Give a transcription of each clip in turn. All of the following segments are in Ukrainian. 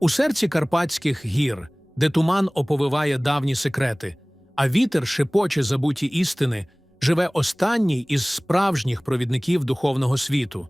У серці Карпатських гір, де туман оповиває давні секрети, а вітер шепоче забуті істини, живе останній із справжніх провідників духовного світу.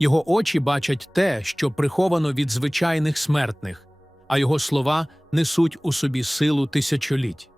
Його очі бачать те, що приховано від звичайних смертних, а його слова несуть у собі силу тисячоліть.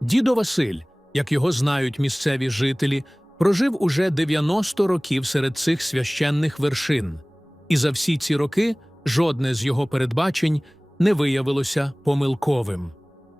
Дідо Василь, як його знають місцеві жителі, прожив уже 90 років серед цих священних вершин, і за всі ці роки жодне з його передбачень не виявилося помилковим.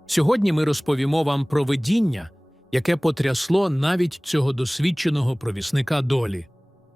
Сьогодні ми розповімо вам про видіння, яке потрясло навіть цього досвідченого провісника долі.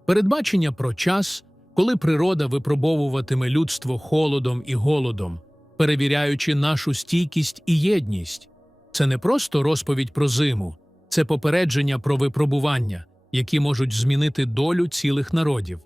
Передбачення про час, коли природа випробовуватиме людство холодом і голодом, перевіряючи нашу стійкість і єдність. Це не просто розповідь про зиму, це попередження про випробування, які можуть змінити долю цілих народів.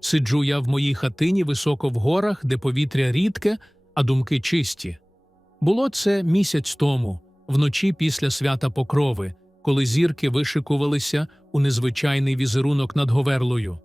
Сиджу я в моїй хатині високо в горах, де повітря рідке, а думки чисті. Було це місяць тому, вночі після свята Покрови, коли зірки вишикувалися у незвичайний візерунок над Говерлою.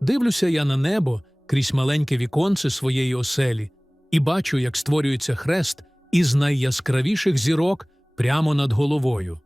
Дивлюся я на небо крізь маленьке віконце своєї оселі і бачу, як створюється хрест із найяскравіших зірок прямо над головою.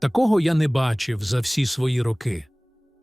Такого я не бачив за всі свої роки.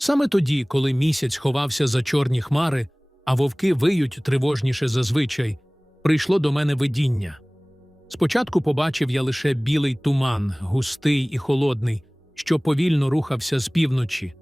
Саме тоді, коли місяць ховався за чорні хмари, а вовки виють тривожніше зазвичай, прийшло до мене видіння. Спочатку побачив я лише білий туман, густий і холодний, що повільно рухався з півночі.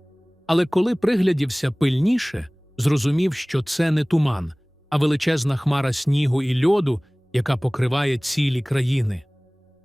Але коли приглядівся пильніше, зрозумів, що це не туман, а величезна хмара снігу і льоду, яка покриває цілі країни.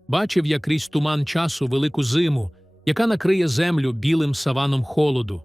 Бачив я крізь туман часу велику зиму, яка накриє землю білим саваном холоду,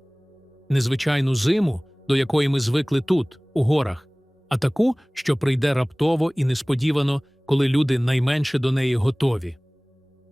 незвичайну зиму, до якої ми звикли тут, у горах, а таку, що прийде раптово і несподівано, коли люди найменше до неї готові.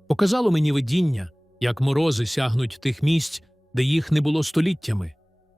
Показало мені видіння, як морози сягнуть тих місць, де їх не було століттями,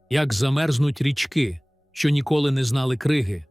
як замерзнуть річки, що ніколи не знали криги.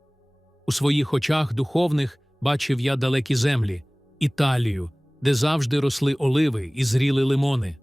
У своїх очах духовних бачив я далекі землі, Італію, де завжди росли оливи і зріли лимони.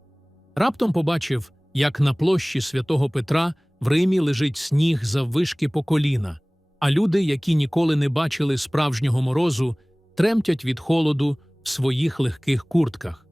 Раптом побачив, як на площі святого Петра в Римі лежить сніг заввишки по коліна, а люди, які ніколи не бачили справжнього морозу, тремтять від холоду в своїх легких куртках.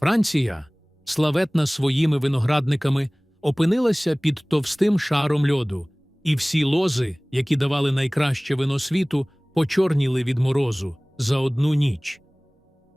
Франція, славетна своїми виноградниками, опинилася під товстим шаром льоду, і всі лози, які давали найкраще вино світу, почорніли від морозу за одну ніч.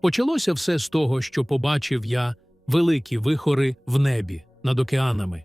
Почалося все з того, що побачив я великі вихори в небі над океанами.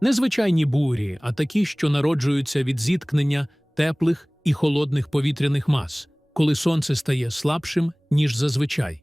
Незвичайні бурі, а такі, що народжуються від зіткнення теплих і холодних повітряних мас, коли сонце стає слабшим, ніж зазвичай.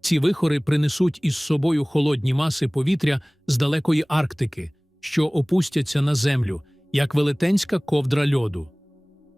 Ці вихори принесуть із собою холодні маси повітря з далекої Арктики, що опустяться на землю, як велетенська ковдра льоду.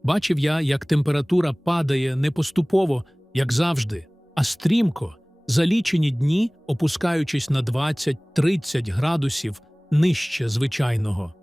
Бачив я, як температура падає не поступово, як завжди, а стрімко, за лічені дні опускаючись на 20-30 градусів нижче звичайного.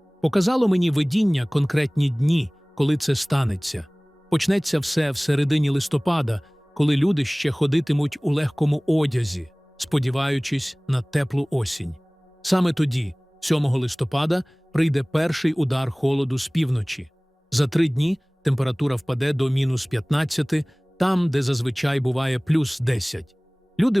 Показало мені видіння конкретні дні, коли це станеться. Почнеться все в середині листопада, коли люди ще ходитимуть у легкому одязі, сподіваючись на теплу осінь. Саме тоді, 7 листопада, прийде перший удар холоду з півночі. За три дні температура впаде до мінус 15, там, де зазвичай буває плюс 10. Люди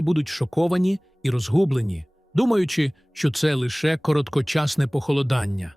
будуть шоковані і розгублені, думаючи, що це лише короткочасне похолодання.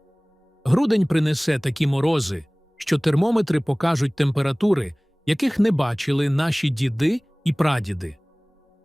Грудень принесе такі морози, що термометри покажуть температури, яких не бачили наші діди і прадіди.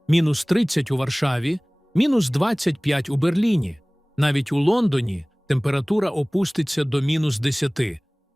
Мінус 30 у Варшаві, мінус 25 у Берліні. Навіть у Лондоні температура опуститься до мінус 10,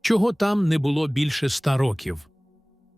чого там не було більше ста років.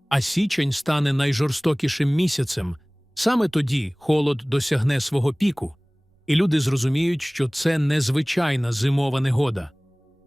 А січень стане найжорстокішим місяцем. Саме тоді холод досягне свого піку, і люди зрозуміють, що це не звичайна зимова негода,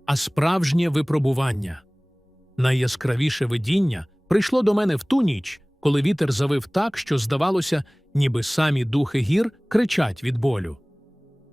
а справжнє випробування. Найяскравіше видіння прийшло до мене в ту ніч, коли вітер завив так, що здавалося, ніби самі духи гір кричать від болю.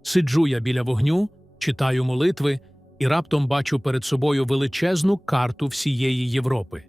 Сиджу я біля вогню, читаю молитви і раптом бачу перед собою величезну карту всієї Європи.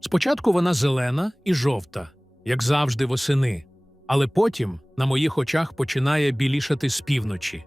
Спочатку вона зелена і жовта, як завжди восени, але потім на моїх очах починає білішати з півночі.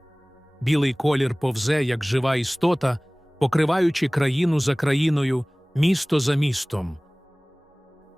Білий колір повзе, як жива істота, покриваючи країну за країною, місто за містом.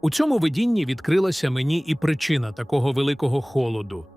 У цьому видінні відкрилася мені і причина такого великого холоду.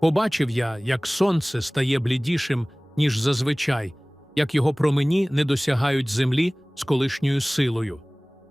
Побачив я, як сонце стає блідішим, ніж зазвичай, як його промені не досягають землі з колишньою силою.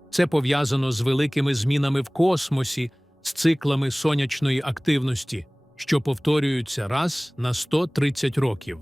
Це пов'язано з великими змінами в космосі, з циклами сонячної активності, що повторюються раз на 130 років.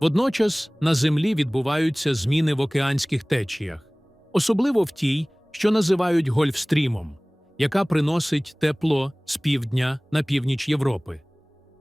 Водночас на Землі відбуваються зміни в океанських течіях, особливо в тій, що називають Гольфстрімом, яка приносить тепло з півдня на північ Європи.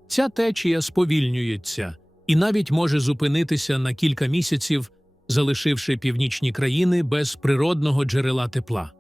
Ця течія сповільнюється і навіть може зупинитися на кілька місяців, залишивши північні країни без природного джерела тепла.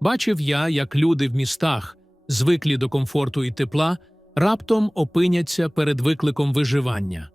Бачив я, як люди в містах, звиклі до комфорту і тепла, раптом опиняться перед викликом виживання.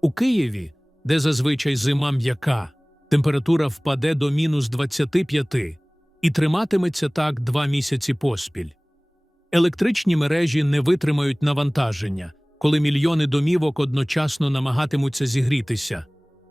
У Києві, де зазвичай зима м'яка, температура впаде до мінус 25 і триматиметься так два місяці поспіль. Електричні мережі не витримають навантаження, коли мільйони домівок одночасно намагатимуться зігрітися.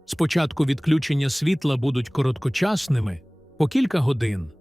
Спочатку відключення світла будуть короткочасними по кілька годин,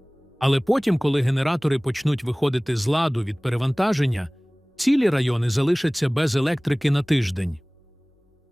але потім, коли генератори почнуть виходити з ладу від перевантаження, цілі райони залишаться без електрики на тиждень.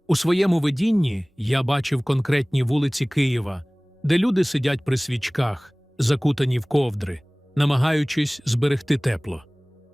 У своєму видінні я бачив конкретні вулиці Києва, де люди сидять при свічках, закутані в ковдри, намагаючись зберегти тепло.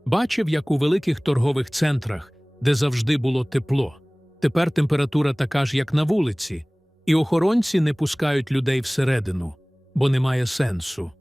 Бачив, як у великих торгових центрах, де завжди було тепло. Тепер температура така ж, як на вулиці, і охоронці не пускають людей всередину, бо немає сенсу.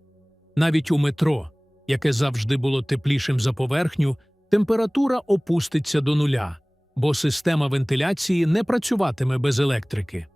Навіть у метро, яке завжди було теплішим за поверхню, температура опуститься до нуля, бо система вентиляції не працюватиме без електрики.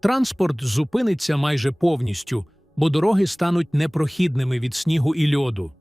Транспорт зупиниться майже повністю, бо дороги стануть непрохідними від снігу і льоду.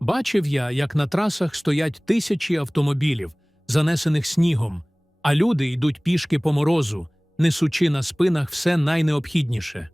Бачив я, як на трасах стоять тисячі автомобілів, занесених снігом, а люди йдуть пішки по морозу, несучи на спинах все найнеобхідніше.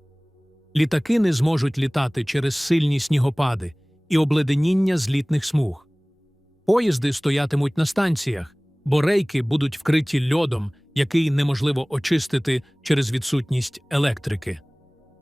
Літаки не зможуть літати через сильні снігопади і обледеніння злітних смуг. Поїзди стоятимуть на станціях, бо рейки будуть вкриті льодом, який неможливо очистити через відсутність електрики.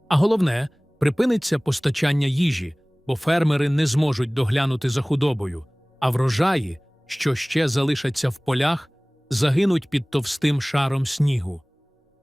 А головне, припиниться постачання їжі, бо фермери не зможуть доглянути за худобою, а врожаї, що ще залишаться в полях, загинуть під товстим шаром снігу.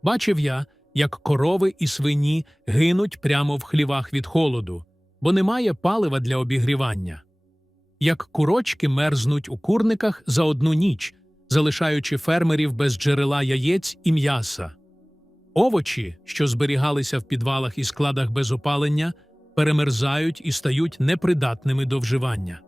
Бачив я, як корови і свині гинуть прямо в хлівах від холоду, бо немає палива для обігрівання. Як курочки мерзнуть у курниках за одну ніч, залишаючи фермерів без джерела яєць і м'яса. Овочі, що зберігалися в підвалах і складах без опалення, перемерзають і стають непридатними до вживання.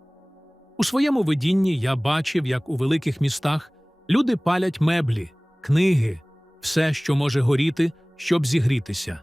У своєму видінні я бачив, як у великих містах люди палять меблі, книги, все, що може горіти, щоб зігрітися.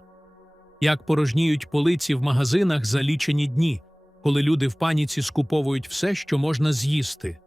Як порожніють полиці в магазинах за лічені дні, коли люди в паніці скуповують все, що можна з'їсти.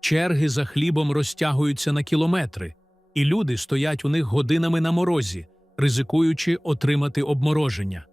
Черги за хлібом розтягуються на кілометри, і люди стоять у них годинами на морозі, ризикуючи отримати обмороження.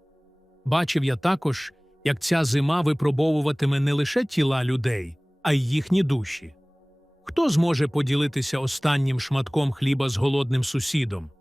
Бачив я також, як ця зима випробовуватиме не лише тіла людей, а й їхні душі. Хто зможе поділитися останнім шматком хліба з голодним сусідом?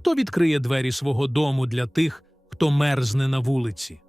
Хто відкриє двері свого дому для тих, хто мерзне на вулиці?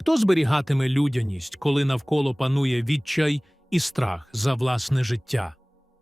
Хто зберігатиме людяність, коли навколо панує відчай і страх за власне життя?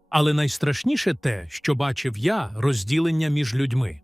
Але найстрашніше те, що бачив я, розділення між людьми.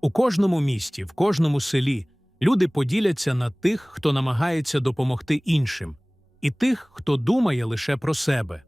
У кожному місті, в кожному селі люди поділяться на тих, хто намагається допомогти іншим, і тих, хто думає лише про себе.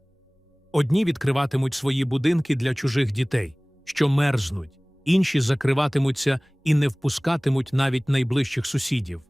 Одні відкриватимуть свої будинки для чужих дітей, що мерзнуть, інші закриватимуться і не впускатимуть навіть найближчих сусідів.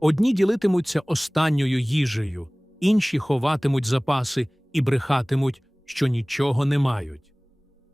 Одні ділитимуться останньою їжею, інші ховатимуть запаси і брехатимуть, що нічого не мають.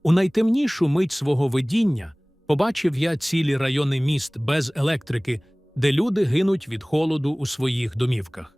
У найтемнішу мить свого видіння побачив я цілі райони міст без електрики, де люди гинуть від холоду у своїх домівках.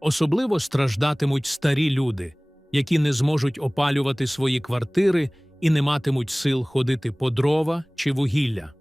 Особливо страждатимуть старі люди, які не зможуть опалювати свої квартири і не матимуть сил ходити по дрова чи вугілля.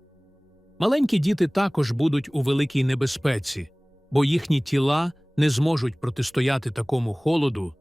Маленькі діти також будуть у великій небезпеці, бо їхні тіла не зможуть протистояти такому холоду.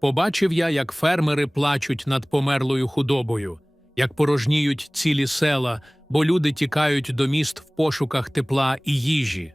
Побачив я, як фермери плачуть над померлою худобою, як порожніють цілі села, бо люди тікають до міст в пошуках тепла і їжі.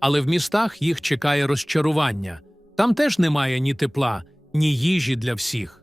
Але в містах їх чекає розчарування Там теж немає ні тепла, ні їжі для всіх.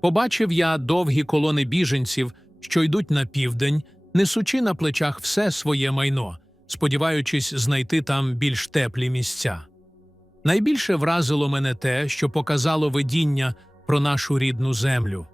Побачив я довгі колони біженців, що йдуть на південь, несучи на плечах все своє майно, сподіваючись знайти там більш теплі місця. Найбільше вразило мене те, що показало видіння про нашу рідну землю.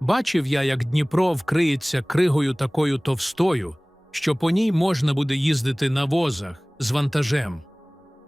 Бачив я, як Дніпро вкриється кригою такою товстою, що по ній можна буде їздити на возах з вантажем.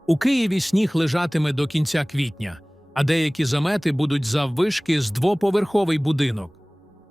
У Києві сніг лежатиме до кінця квітня, а деякі замети будуть заввишки з двоповерховий будинок.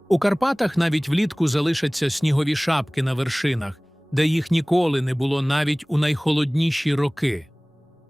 У Карпатах навіть влітку залишаться снігові шапки на вершинах, де їх ніколи не було навіть у найхолодніші роки.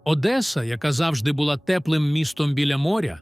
Одеса, яка завжди була теплим містом біля моря,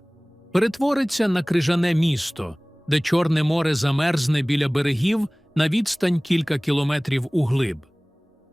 перетвориться на крижане місто, де Чорне море замерзне біля берегів на відстань кілька кілометрів углиб.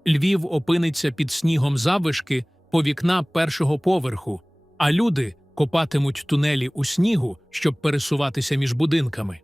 Львів опиниться під снігом заввишки по вікна першого поверху, а люди копатимуть тунелі у снігу, щоб пересуватися між будинками.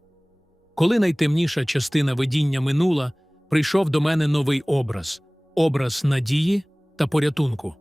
Коли найтемніша частина видіння минула, прийшов до мене новий образ образ надії та порятунку.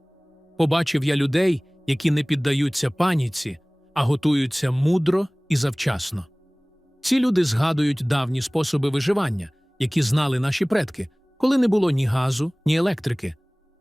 Побачив я людей, які не піддаються паніці, а готуються мудро і завчасно. Ці люди згадують давні способи виживання, які знали наші предки, коли не було ні газу, ні електрики.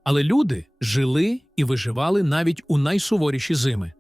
Але люди жили і виживали навіть у найсуворіші зими.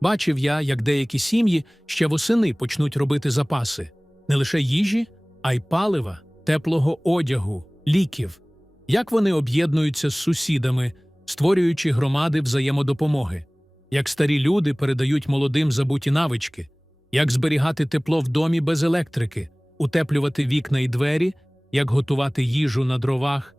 Бачив я, як деякі сім'ї ще восени почнуть робити запаси. Не лише їжі, а й палива, теплого одягу, ліків, як вони об'єднуються з сусідами, створюючи громади взаємодопомоги, як старі люди передають молодим забуті навички, як зберігати тепло в домі без електрики, утеплювати вікна і двері, як готувати їжу на дровах,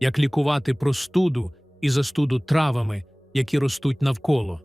як лікувати простуду і застуду травами, які ростуть навколо.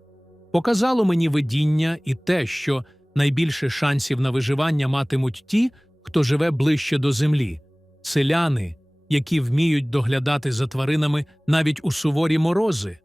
Показало мені видіння і те, що найбільше шансів на виживання матимуть ті, хто живе ближче до землі, селяни, які вміють доглядати за тваринами навіть у суворі морози,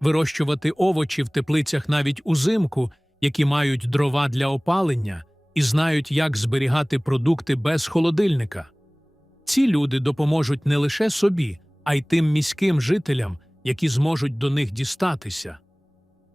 вирощувати овочі в теплицях навіть узимку, які мають дрова для опалення і знають, як зберігати продукти без холодильника. Ці люди допоможуть не лише собі, а й тим міським жителям, які зможуть до них дістатися.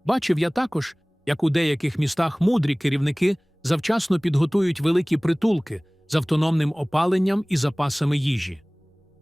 Бачив я також, як у деяких містах мудрі керівники завчасно підготують великі притулки з автономним опаленням і запасами їжі.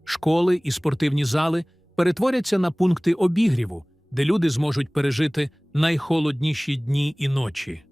Школи і спортивні зали перетворяться на пункти обігріву, де люди зможуть пережити найхолодніші дні і ночі.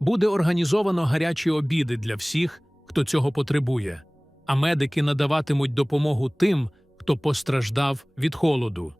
Буде організовано гарячі обіди для всіх, хто цього потребує, а медики надаватимуть допомогу тим, хто постраждав від холоду.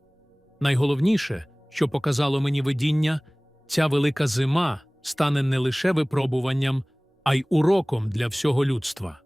Найголовніше, що показало мені видіння, ця велика зима стане не лише випробуванням, а й уроком для всього людства.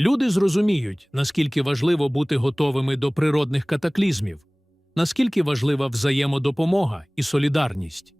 Люди зрозуміють, наскільки важливо бути готовими до природних катаклізмів, наскільки важлива взаємодопомога і солідарність.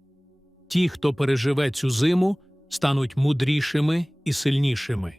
Ті, хто переживе цю зиму, стануть мудрішими і сильнішими.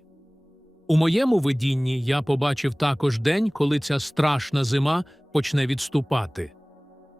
У моєму видінні я побачив також день, коли ця страшна зима почне відступати.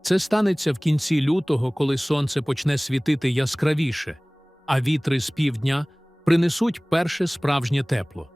Це станеться в кінці лютого, коли сонце почне світити яскравіше, а вітри з півдня принесуть перше справжнє тепло.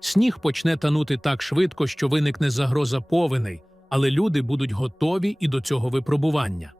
Сніг почне танути так швидко, що виникне загроза повеней, але люди будуть готові і до цього випробування.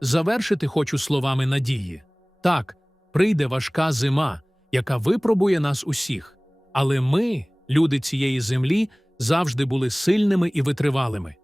Завершити хочу словами надії так, прийде важка зима, яка випробує нас усіх, але ми, люди цієї землі, завжди були сильними і витривалими.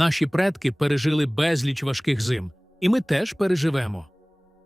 Наші предки пережили безліч важких зим, і ми теж переживемо.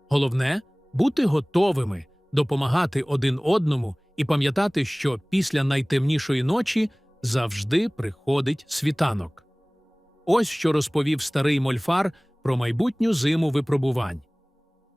Головне бути готовими, допомагати один одному і пам'ятати, що після найтемнішої ночі завжди приходить світанок. Ось що розповів старий мольфар про майбутню зиму випробувань.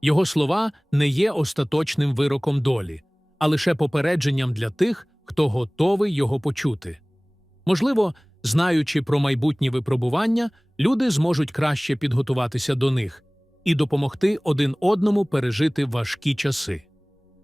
Його слова не є остаточним вироком долі, а лише попередженням для тих, хто готовий його почути. Можливо, знаючи про майбутні випробування, люди зможуть краще підготуватися до них і допомогти один одному пережити важкі часи.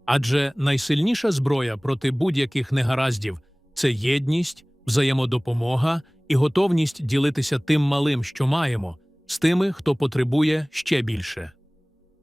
Адже найсильніша зброя проти будь-яких негараздів це єдність, взаємодопомога і готовність ділитися тим малим, що маємо, з тими, хто потребує ще більше.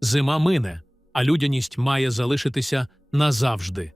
Зима мине, а людяність має залишитися назавжди.